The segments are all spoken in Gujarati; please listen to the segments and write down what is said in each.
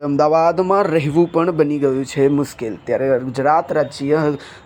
અમદાવાદમાં રહેવું પણ બની ગયું છે મુશ્કેલ. ત્યારે ગુજરાત રાજ્ય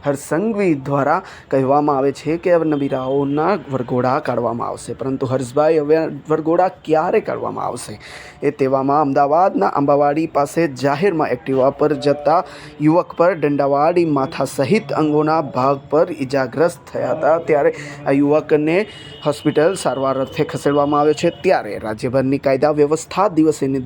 હરસંઘવી દ્વારા કહેવામાં આવે છે કે નબીરાઓના વરઘોડા કાઢવામાં આવશે. પરંતુ હર્ષભાઈ, હવે વરઘોડા ક્યારે કાઢવામાં આવશે? એ તેવામાં અમદાવાદના આંબાવાડી પાસે જાહેરમાં એક્ટિવા પર જતા યુવક પર દંડાવાડી માથા સહિત અંગોના ભાગ પર ઈજાગ્રસ્ત થયા હતા. ત્યારે આ યુવકને હોસ્પિટલ સારવાર અર્થે ખસેડવામાં આવ્યો છે. ત્યારે રાજ્યભરની કાયદા વ્યવસ્થા દિવસે ને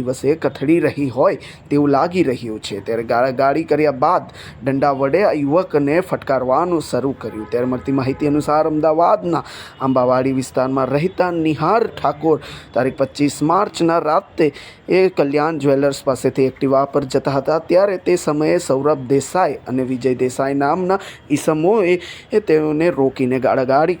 દિવસે કથળી રહી હોય તેવું લાગી રહ્યું છે. ત્યારે ગાડી કર્યા બાદ દંડા વડે આ યુવકને ફટકારવાનું શરૂ કર્યું. ત્યારે મળતી માહિતી અનુસાર અમદાવાદના આંબાવાડી વિસ્તારમાં રહેતા નિહાર ઠાકોર તારીખ પચીસ માર્ચના રાતે એ કલ્યાણ જ્વેલર્સ પાસેથી એક્ટિવા પર જતા હતા. ત્યારે તે સમયે સૌરભ દેસાઈ અને વિજય દેસાઈ નામના ઈસમોએ એ તેઓને રોકીને ગાળાગાળી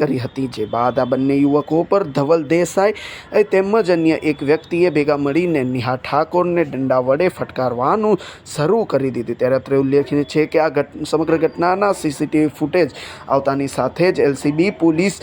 કરી હતી. જે બાદ આ બંને યુવકો પર ધવલ દેસાઈ તેમજ અન્ય એક વ્યક્તિએ ભેગા મળીને નિહાર ઠાકોરને દંડા વડે ફટકારવાનું શરૂ કરી દીધું. ત્યારે અત્રે ઉલ્લેખનીય છે કે આ ઘટ, સમગ્ર ઘટનાના સીસીટીવી ફૂટેજ આવતાની સાથે જ LCB police,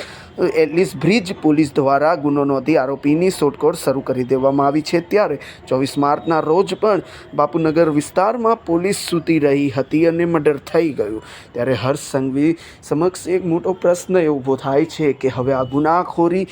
Ellis bridge police દ્વારા ગુનો નોંધી આરોપીની શોધખોળ શરૂ કરી દેવામાં આવી છે. ત્યારે ચોવીસ માર્ચના રોજ પણ બાપુનગર વિસ્તારમાં પોલીસ સૂતી રહી હતી અને મર્ડર થઈ ગયું. ત્યારે હર્ષ સંઘવી સમક્ષ એક મોટો પ્રશ્ન એ ઊભો થાય છે કે હવે આ ગુનાખોરી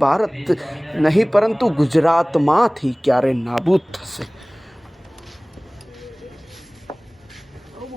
ભારત નહીં, પરંતુ ગુજરાતમાંથી ક્યારે નાબૂદ થશે?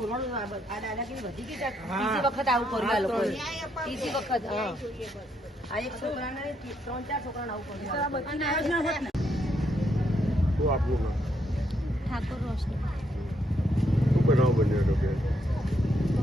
આ દાદાગીરી વધી ગઈ ત્રીજી વખત આવું કર્યું આ લોકોએ. ત્રીજી વખત આ એક છોકરાને ત્રણ ચાર છોકરાને આવું કર્યું. શું આપનું નામ ઠાકોર રોશની. શું બનાવ બન્યો હતો બેન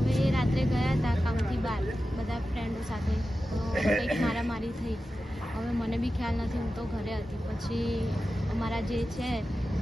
હવે રાત્રે ગયા હતા કામથી બહાર બધા ફ્રેન્ડો સાથે. તો કંઈક મારામારી થઈ. હવે મને બી ખ્યાલ નથી હું તો ઘરે હતી. પછી અમારા જે છે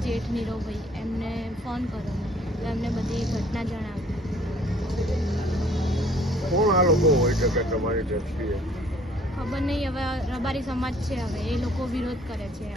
જેઠ નીરવભાઈ એમને ફોન કર્યો તો એમને બધી ઘટના જણાવી. કોણ આ લોકો હોય શકે તમારી દ્રષ્ટિએ ખબર નહીં હવે રબારી સમાજ છે હવે એ લોકો વિરોધ કરે છે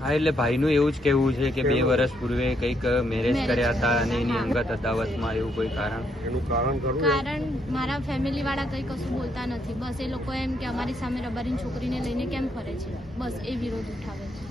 હા એટલે ભાઈનું એવું જ કહેવું છે કે બે વર્ષ પૂર્વે કંઈક મેરેજ કર્યા હતા અને એની. અંગત અદાવતમાં એવું કોઈ કારણ? એનું કારણ કારણ મારા ફેમિલી વાળા કંઈ કશું બોલતા નથી. બસ એ લોકો એમ કે અમારી સામે રબારીની છોકરીને લઈને કેમ ફરે છે? બસ એ વિરોધ ઉઠાવે છે.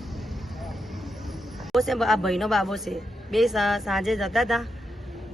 છે આ ભાઈનો બાબો છે. બે સાંજે જતા હતા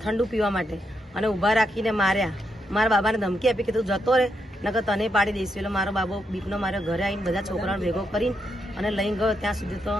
ઠંડુ પીવા માટે અને ઊભા રાખીને માર્યા. મારા બાબાને ધમકી આપી કે તું જતો રહે નકર તને પાડી દઈશું. એટલે મારો બાબો બીકનો માર્યો ઘરે આવીને બધા છોકરાઓને ભેગો કરીને અને લઈને ગયો. ત્યાં સુધી તો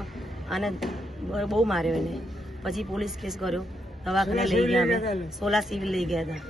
આને બહુ માર્યો એને. પછી પોલીસ કેસ કર્યો. દવાખાને લઈ ગયા અમે. સોલા સિવિલ લઈ ગયા હતા.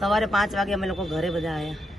સવારે પાંચ વાગે અમે લોકો ઘરે બધા આવ્યા